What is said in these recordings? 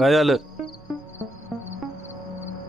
काय झालं?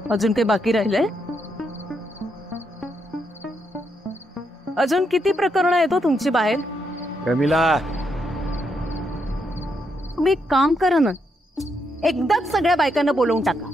अजून काही बाकी राहिलंय? अजून किती प्रकरण येतो तुमची बाहेर? कमिला! तुम्ही एक काम करा ना. एकदाच सगळ्या बायकांना बोलवून टाका.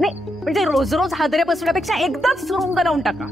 नाही म्हणजे रोज रोज हादरे बसण्यापेक्षा एकदाच सुरुंग लावून टाका.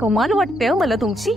कमाल वाटते हं मला तुमची.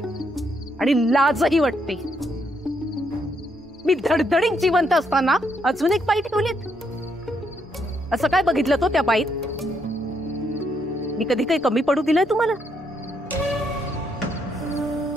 आणि लाजही वाटते. मी धडधडीत जिवंत असताना अजून एक बाई ठेवलीत. असं काय बघितलं तो त्या बाईत मी कधी काही कमी पडू दिलंय तुम्हाला?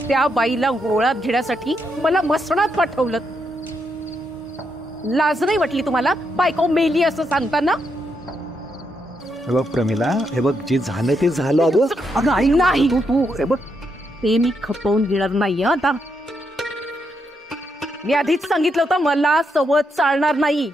त्या बाईला गोळ्यात घेण्यासाठी मला मसणात पाठवलं. लाज नाही वाटली तुम्हाला बायको मेली असं सांगताना? हे बघ प्रमिला हे बघ जे झालं ते झालं अगं. अगं आई नाही तू तू हे बघ. ते मी खपवून घेणार नाही आता. मी आधीच सांगितलं होतं मला सवत चालणार नाही.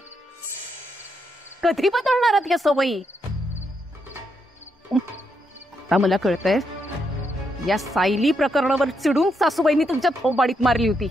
कधी बदलणार या सवयी? आता मला कळतंय या सायली प्रकरणावर चिडून सासूबाईंनी तुमच्या थोबाडीत मारली होती.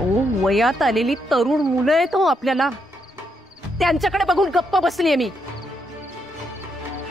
ओ वयात आलेली तरुण मुलं आहेत हो आपल्याला. त्यांच्याकडे बघून गप्प बसलीये मी.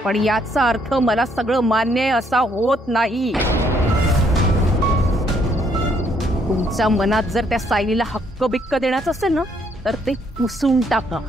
पण याचा अर्थ मला सगळं मान्य असा होत नाही. तुमच्या मनात जर त्या सायलीला हक्क बिक्क देण्याचं असेल ना तर ते पुसून टाका.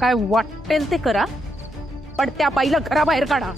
काय वाटेल ते करा पण त्या बाईला घराबाहेर काढा.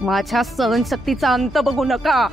माझ्या सहनशक्तीचा अंत बघू नका.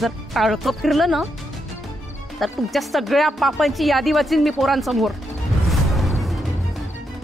जर टाळकं फिरलं ना तर तुमच्या सगळ्या पापांची यादी वाचीन मी पोरांसमोर.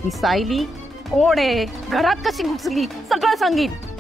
ही सायली कोण आहे? घरात कशी घुसली? सगळं सांगीन.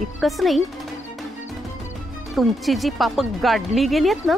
इतकंच नाही. तुमची जी पाप गाडली गेली आहेत ना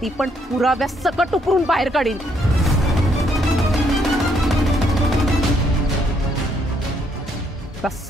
ती पण पुराव्या सकट उकरून बाहेर काढीन.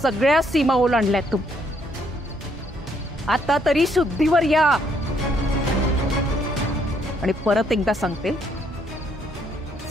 सगळ्या सीमा ओलांडल्या तू. आता तरी शुद्धीवर या. आणि परत एकदा सांगते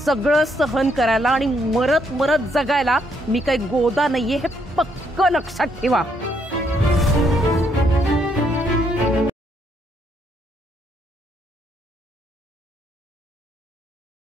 सगळं सहन करायला आणि मरत मरत जगायला मी काही गोदा नाहीये हे पक्क लक्षात ठेवा.